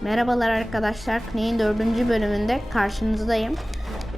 Merhabalar arkadaşlar. Kney'in dördüncü bölümünde karşınızdayım.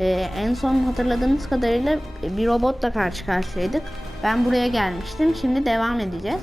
Ee, en son hatırladığınız kadarıyla bir robotla karşı karşıyaydık. Ben buraya gelmiştim. Şimdi devam edeceğiz.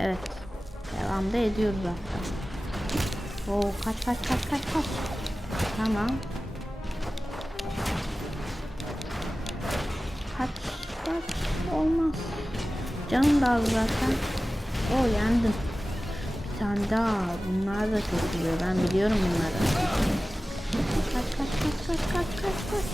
Evet. Devam da ediyoruz hatta. Oo, kaç kaç kaç kaç kaç. Tamam. Kaç kaç. Olmaz. Canım da az zaten. O yendim. Tane daha. Bunlar da çok vuruyor. Ben biliyorum bunları. Kaç kaç kaç kaç kaç kaç kaç.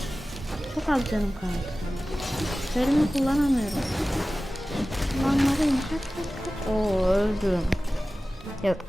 Çok az canım kaldı. Süperimi kullanamıyorum. Kullanmalıyım. Kaç kaç kaç. Oo öldüm. Yazık.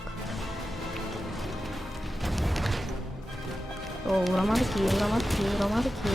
Oo vuramadı ki, vuramadı ki, vuramadı ki.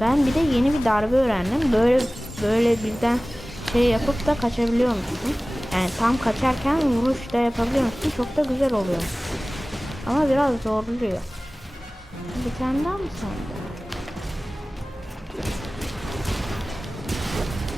Ben bir de yeni bir darbe öğrendim. Böyle böyle birden şey yapıp da kaçabiliyormuşsun. Yani tam kaçarken vuruş da yapabiliyormuşsun. Çok da güzel oluyor. Ama biraz zorluyor. Bir tane daha mı sende?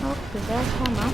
Çok güzel tamam.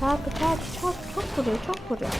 Çarpı çarpı çarpı çok vuruyor çok vuruyor.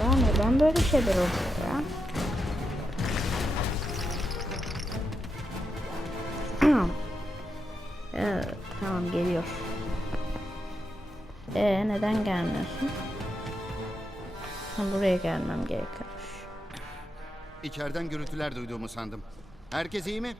Ya neden böyle şeyler oluyor ya? evet, tamam geliyor. Ee neden gelmiyorsun? Ha, buraya gelmem gerekiyormuş. İçeriden gürültüler duyduğumu sandım. Herkes iyi mi?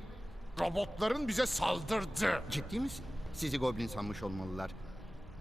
Robotların bize saldırdı. Ciddi misin? Sizi goblin sanmış olmalılar.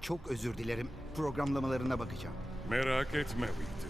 Çok özür dilerim. Programlamalarına bakacağım. Merak etme Victor.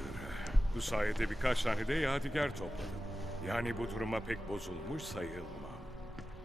Bu sayede birkaç tane de yadigar topladım. Yani bu duruma pek bozulmuş sayılmam.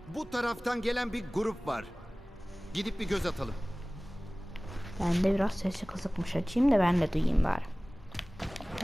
Bu taraftan gelen bir grup var. Gidip bir göz atalım. Ben de biraz sesi kısıkmış açayım da ben de duyayım bari.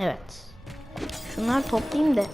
Evet. Şunları toplayayım da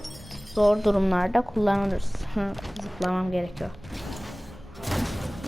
zor durumlarda kullanırız. Zıplamam gerekiyor.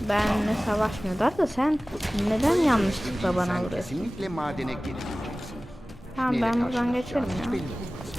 Benle savaşmıyorlar da sen neden yanlışlıkla bana vuruyorsun? kesinlikle madene geri döneceksin. Tamam ben buradan geçerim ya.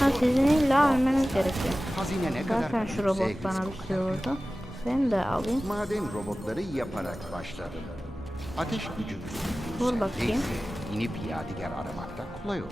Ha sizin illa ölmeniz gerekiyor. Hazine ne kadar Zaten şu robot bana bir şey vurdu. Seni de alayım. Maden robotları yaparak başladım. Ateş gücü. Vur bakayım. İnip yadigar aramakta kolay olur.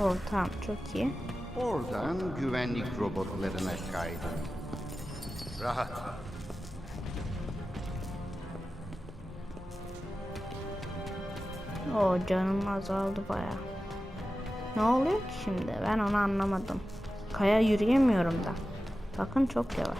Oh tamam çok iyi. Oradan güvenlik robotlarına kaydım. Rahat. O canım azaldı baya. Ne oluyor ki şimdi? Ben onu anlamadım. Kaya yürüyemiyorum da. Bakın çok yavaş.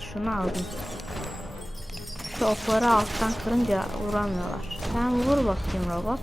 Şunu aldım. Şu okları alttan kırınca vuramıyorlar. Sen vur bakayım robot.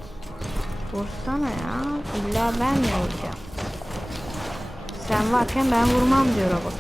Vursana ya. İlla ben mi vuracağım? Sen varken ben vurmam diyor robot.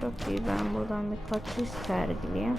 Çok iyi ben buradan bir kaçış sergileyeyim.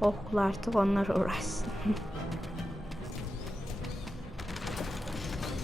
Okul artık onlar uğraşsın.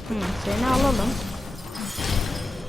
Hı, seni alalım.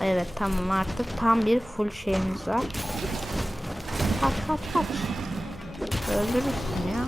Evet tamam artık tam bir full şeyimiz var. Kaç kaç kaç. Öldürürsün ya.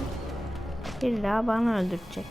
İlla bana öldürecek.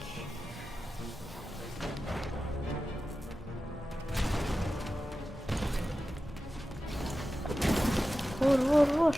Vur vur vur.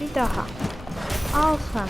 Bir daha. Al sana.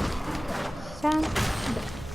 Sen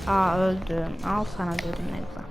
Aa öldüm. Al sana dedim ne güzel.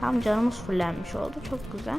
Tam canımız fullenmiş oldu. Çok güzel.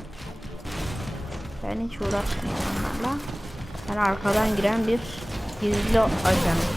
Ben hiç uğraşmıyorum onlarla. Ben arkadan giren bir gizli ajanım.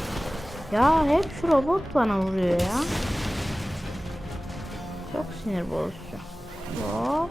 Ya hep şu robot bana vuruyor ya. Çok sinir bozucu. Hop.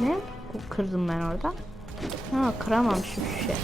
Ne? Kırdım ben orada. Ha kıramamışım şu şey.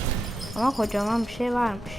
Ama kocaman bir şey varmış.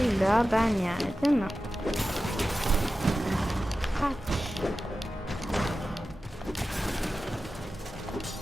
İlla ben yani değil mi?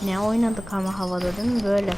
Ne oynadık ama havada değil mi? Böyle.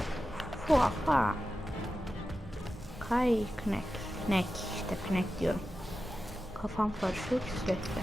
Fuafa. Kay knek. Knek işte knek diyorum. Kafam karışıyor ki sürekli.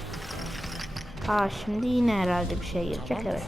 Aa şimdi yine herhalde bir şey girecek evet.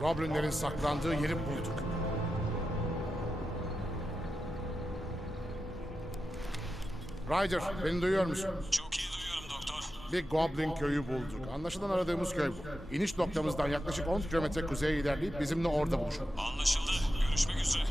Goblinlerin saklandığı yeri bulduk. Ryder, beni duyuyor musun? Çok. Bir Goblin köyü bulduk. Anlaşılan aradığımız köy bu. İniş noktamızdan yaklaşık 10 kilometre kuzeye ilerleyip bizimle orada buluşun. Anlaşıldı. Görüşmek üzere.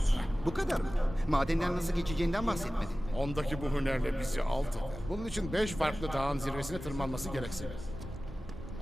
Bu kadar mı? Madenden nasıl geçeceğinden bahsetmedin. Ondaki bu hünerle bizi alt eder. Bunun için beş farklı dağın zirvesine tırmanması gereksin.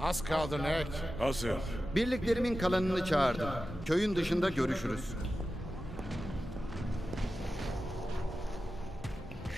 Az kaldı Nek. Hazır. Birliklerimin kalanını çağırdım. Köyün dışında görüşürüz.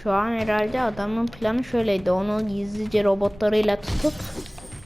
Şu an herhalde adamın planı şöyleydi. Onu gizlice robotlarıyla tutup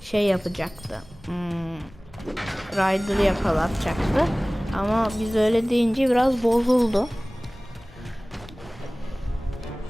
şey yapacaktı. Hmm, Ryder'ı yakalatacaktı. Ama biz öyle deyince biraz bozuldu.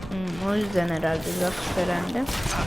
Hmm, o yüzden herhalde biraz şüphelendim.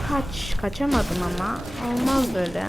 Kaç, kaçamadım ama. Olmaz böyle.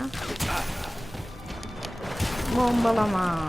Bombalama.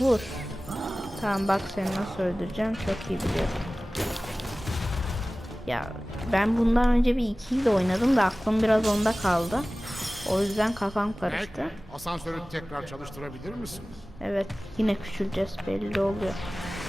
Vur. Tamam bak seni nasıl öldüreceğim çok iyi biliyorum. Ya ben bundan önce bir 2 ile oynadım da aklım biraz onda kaldı. O yüzden kafam karıştı. asansörü tekrar çalıştırabilir misin? Evet yine küçüleceğiz belli oluyor.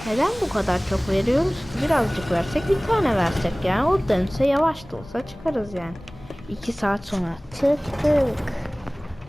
Neden bu kadar çok veriyoruz ki? Birazcık versek bir tane versek yani. O dönse yavaş da olsa çıkarız yani. 2 saat sonra çıktık.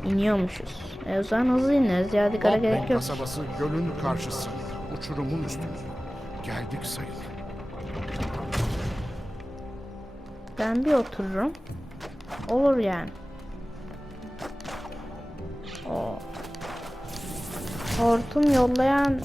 İniyormuşuz. E o zaman hızlı ineriz ya Bobbank gerek yok. kasabası gölün karşısı. Uçurumun üstünde. Geldik sayılır. Ben bir otururum. Olur yani. O. Hortum yollayan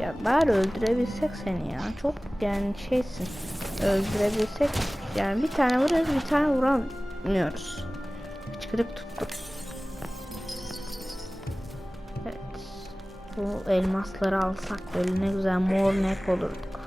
ya bari öldürebilsek seni ya. Çok yani şeysin. Öldürebilsek yani bir tane vuruyoruz bir tane vuramıyoruz. Çıkırıp tuttuk. Evet. Bu elmasları alsak böyle ne güzel mor nek olurduk.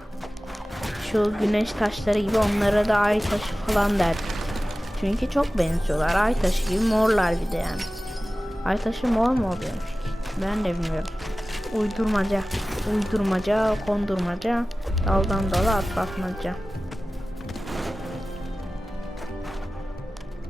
Şu güneş taşları gibi onlara da ay taşı falan derdik. Çünkü çok benziyorlar. Ay taşı gibi morlar bir de yani. Ay taşı mor mu oluyormuş? Ben de bilmiyorum. Uydurmaca. Uydurmaca, kondurmaca, daldan dala atlatmaca.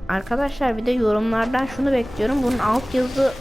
Arkadaşlar bir de yorumlardan şunu bekliyorum. Bunun altyazı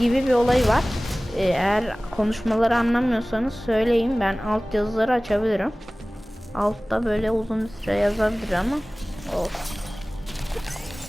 gibi bir olayı var. Ee, Eğer konuşmaları anlamıyorsanız söyleyin. Ben altyazıları açabilirim. Altta böyle uzun bir süre yazabilir ama olsun.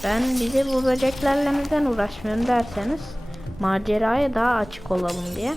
Ben de bu böceklerle neden uğraşmıyorum derseniz maceraya daha açık olalım diye.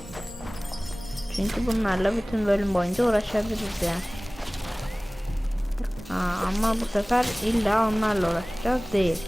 Çünkü bunlarla bütün bölüm boyunca uğraşabiliriz yani. Ha, ama bu sefer illa onlarla uğraşacağız değil.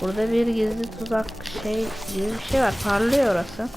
Burada bir gizli tuzak şey gibi bir şey var. Parlıyor orası.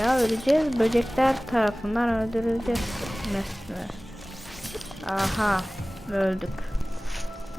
Ya öleceğiz. Böcekler tarafından öldürüleceğiz. Mesela. Aha öldük.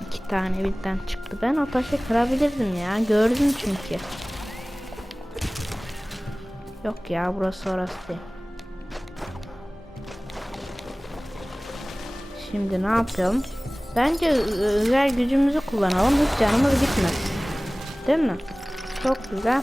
İki tane birden çıktı. Ben o taşı kırabilirdim ya. Gördüm çünkü. Yok ya burası orası değil. Şimdi ne yapalım? Bence ı- özel gücümüzü kullanalım. Hiç canımız gitmesin. Değil mi? Çok güzel.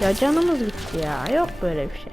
Ya canımız gitti ya. Yok böyle bir şey.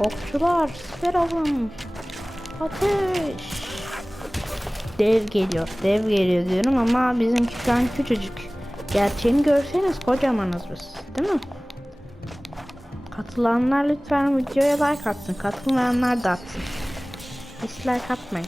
Okçular siper alın. Ateş. Dev geliyor. Dev geliyor diyorum ama bizimki şu an küçücük. Gerçeğini görseniz kocamanız biz. Değil mi? Katılanlar lütfen videoya like atsın. Katılmayanlar da atsın. Dislike atmayın.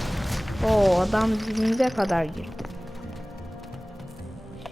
Oo adam dibimize kadar girdi.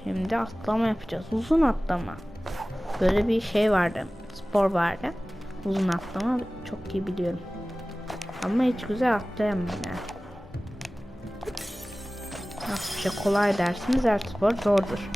Şimdi atlama yapacağız. Uzun atlama. Böyle bir şey vardı. Spor vardı. Uzun atlama çok iyi biliyorum. Ama hiç güzel atlayamam yani. Nasıl bir şey kolay dersiniz her spor zordur.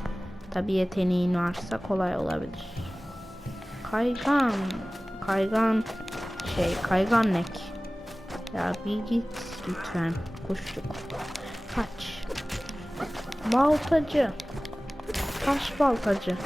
Tabi yeteneğin varsa kolay olabilir. Kaygan. Kaygan şey kaygan nek. Ya bir git lütfen kuşçuk. Kaç. Baltacı. Taş baltacı.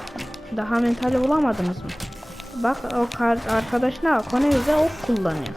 Daha metali bulamadınız mı? Bak o arkadaşına bak o ne güzel ok kullanıyor.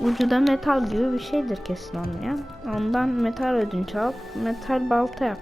Ucu da metal gibi bir şeydir kesin onun ya. Ondan metal ödünç al, metal balta yap.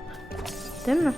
Değil mi?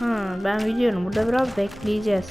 Ha, ben biliyorum. Burada biraz bekleyeceğiz.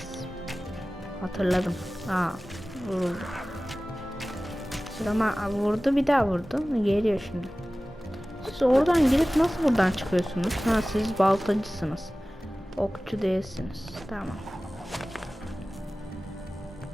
Hatırladım. Aa, vuruldu. Sırama vurdu bir daha vurdu. Geliyor şimdi. Siz oradan girip nasıl buradan çıkıyorsunuz? Ha siz baltacısınız. Okçu değilsiniz. Tamam.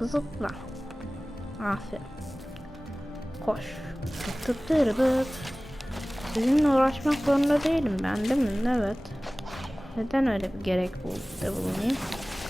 Zıpla. Aferin. Koş. Tıp tıp. Sizinle uğraşmak zorunda değilim ben değil mi? Evet. Neden öyle bir gerek de bulunayım?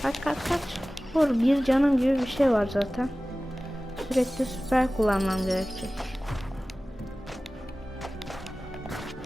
Kaç kaç kaç. Vur bir canım gibi bir şey var zaten. Sürekli süper kullanmam gerekecek.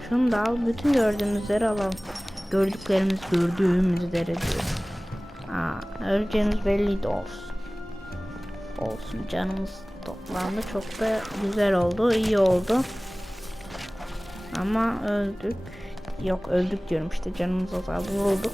Şunu da al. Bütün gördüğümüzleri alalım. Gördüklerimiz gördüğümüzleri diyor. Aa, öleceğimiz belliydi olsun. Olsun canımız toplandı. Çok da güzel oldu. iyi oldu. Ama öldük. Yok öldük diyorum işte canımız azaldı. Vurulduk.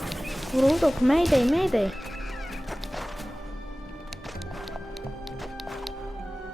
Vurulduk. Mayday mayday.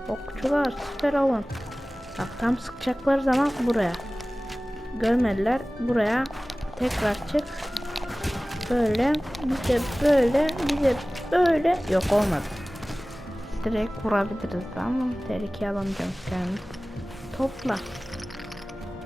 Okçular süper alın. Bak tam sıkacakları zaman buraya. Görmediler. Buraya tekrar çık. Böyle bize böyle bize böyle yok olmadı. Direkt vurabiliriz ama tehlikeye alamayacağım kendimi. Topla.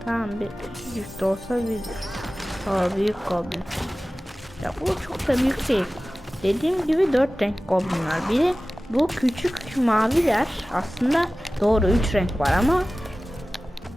Tamam bir de olsa bir Aa, büyük goblin. Ya bu çok da büyük değil. Dediğim gibi dört renk goblin var. Biri bu küçük maviler aslında doğru üç renk var ama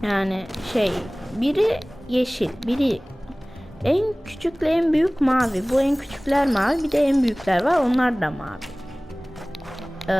yani şey biri yeşil biri en küçükle en büyük mavi. Bu en küçükler mavi bir de en büyükler var onlar da mavi. Ee,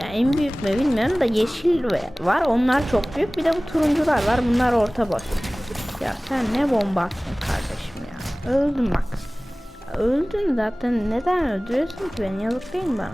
yani en büyük mü bilmiyorum da yeşil var onlar çok büyük bir de bu turuncular var bunlar orta boy. Ya sen ne bomba attın kardeşim ya. Öldüm bak. Öldün zaten neden öldürüyorsun ki beni yazık değil mi?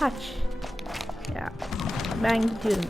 Kaç. Ya ben gidiyorum.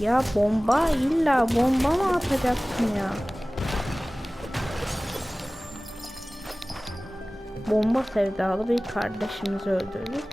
Ya bomba illa bomba mı atacaksın ya? Bomba sevdalı bir kardeşimizi öldürdük.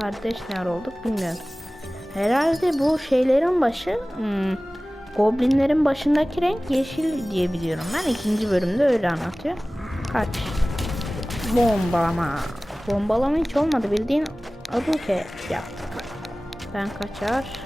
Kardeş nerede olduk bilmiyorum. Herhalde bu şeylerin başı hmm, Goblinlerin başındaki renk yeşil diye biliyorum ben. ikinci bölümde öyle anlatıyor. Kaç. Bombalama. Bombalama hiç olmadı bildiğin aduke yaptık. Ben kaçar.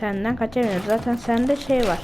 Senden kaçamıyoruz. Zaten sende şey var.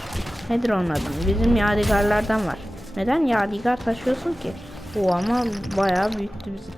Nedir onun adı? Bizim yadigarlardan var. Neden yadigar taşıyorsun ki? Bu ama bayağı büyüktü bizim.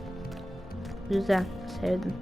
Güzel. Sevdim.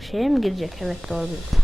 Şeye mi girecek? Evet doğru bildim.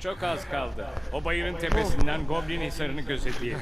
Çok az kaldı. O bayırın tepesinden Goblin Hisarı'nı gözetleyelim.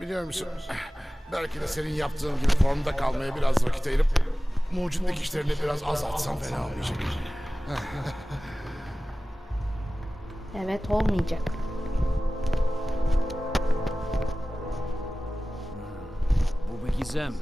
Biliyor musun? Belki de senin yaptığın gibi formda kalmaya biraz vakit ayırıp mucit dikişlerini biraz azaltsam fena olmayacak. Evet olmayacak. Bu gizem.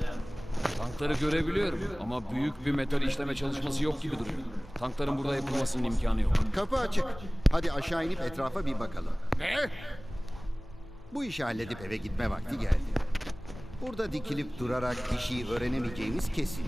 Tankları görebiliyorum ama büyük bir metal işleme çalışması yok gibi duruyor. Tankların burada yapılmasının imkanı yok. Kapı açık. Hadi aşağı inip etrafa bir bakalım. Ne? Bu işi halledip eve gitme vakti geldi. Burada dikilip durarak bir şey öğrenemeyeceğimiz kesin.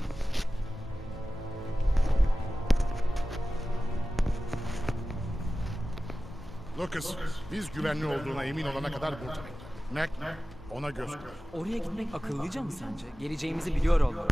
Lucas, biz güvenli olduğuna emin olana kadar burada. Mac, ona göz koy. Oraya gitmek akıllıca mı sence? Geleceğimizi biliyor olmalı.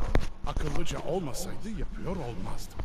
Akıllıca olmasaydı yapıyor olmazdım.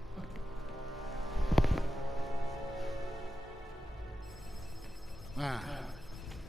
ha,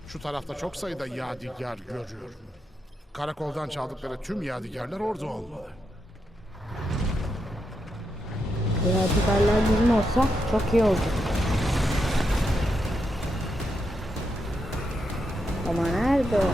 şu tarafta çok sayıda yadigar görüyorum. Karakoldan çaldıkları tüm yadigarlar orada olmalı. Radicaller bizim olsa çok iyi olacak. Ama nerede o?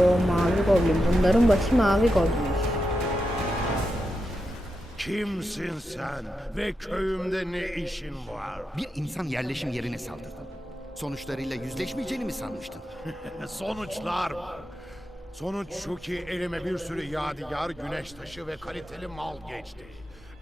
O mavi goblin. Bunların başı mavi goblin. Kimsin sen ve köyümde ne işin var? Bir insan yerleşim yerine saldırdın. Sonuçlarıyla yüzleşmeyeceğini mi sanmıştın? Sonuçlar mı? Sonuç şu ki elime bir sürü yadigar, güneş taşı ve kaliteli mal geçti.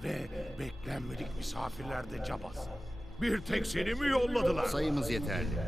Ve beklenmedik misafirler de cabas. Bir tek seni mi yolladılar? Sayımız yeterli.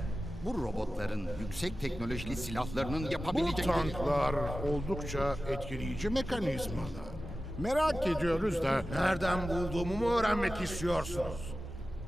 Bu robotların yüksek teknolojili silahlarının Bu yapabilecekleri... tanklar oldukça etkileyici mekanizmalar. Merak ediyoruz da Nereden bulduğumu mu öğrenmek istiyorsunuz?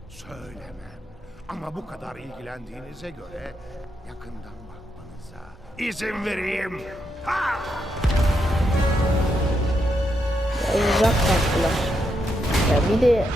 Söylemem. Ama bu kadar ilgilendiğinize göre yakından bakmanıza izin vereyim. Ha! Uzak kalktılar. Ya bir de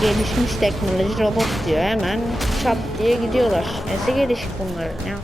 gelişmiş teknoloji robot diyor. Hemen çat diye gidiyorlar. Nesi gelişik bunların ya.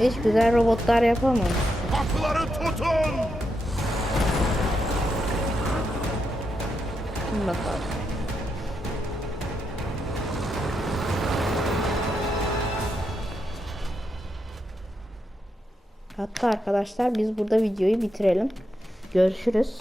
Hiç güzel robotlar yapamam. Kapıları tutun! Şimdi bakalım. Hatta arkadaşlar biz burada videoyu bitirelim. Görüşürüz.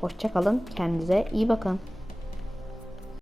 Hoşça kalın. Kendinize iyi bakın.